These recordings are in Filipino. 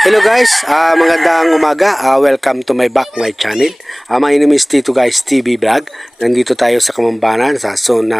Hello guys, ah magandang umaga. Ah, welcome to my back my channel. Ah, my name is Tito Guys TV Vlog. Nandito tayo sa Kamambanan sa zone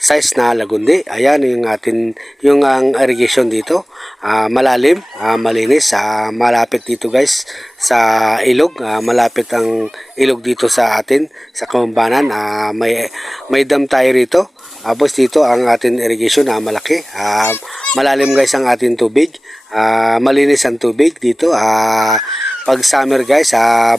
size na Lagundi. Ayan yung atin yung ang irrigation dito. Ah, malalim, ah, malinis, ah, malapit dito guys sa ilog. Ah, malapit ang ilog dito sa atin sa Kamambanan. Ah, may may dam tayo rito. Tapos dito ang ating irrigation na malaki. Ah, malalim guys ang ating tubig. Ah, malinis ang tubig dito. Ah, pag summer guys, ah,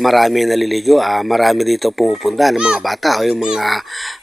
marami naliligo. Ah, marami dito pumupunta ng mga bata o yung mga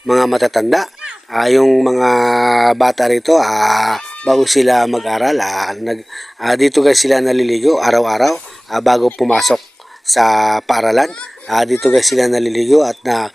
mga matatanda. Ah, yung mga bata rito, ah, bago sila mag-aral, ah, nag, ah, dito guys sila naliligo araw-araw ah, bago pumasok sa paaralan. Ah, dito guys sila naliligo at na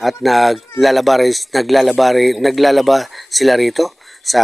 at naglalaba naglalaba naglalaba sila rito sa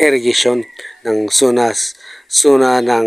irrigation ng sunas suna ng